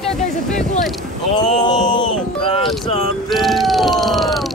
there, there's a big one. Oh, that's a big one.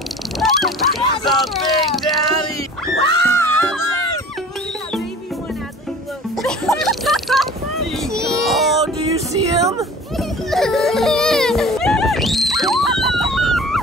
That's a big daddy. Oh, do you see him?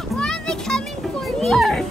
Why are they coming for me? Whoa!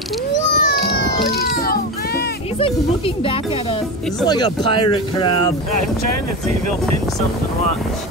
He's like looking back at us. He's like a pirate crab. I'm trying to see if he'll pinch something.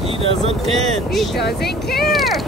He doesn't care. He doesn't care.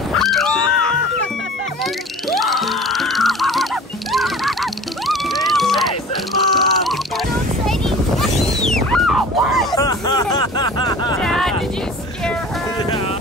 Dad, did you scare her? Yeah.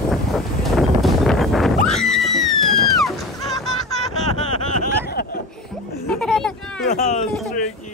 that was tricky.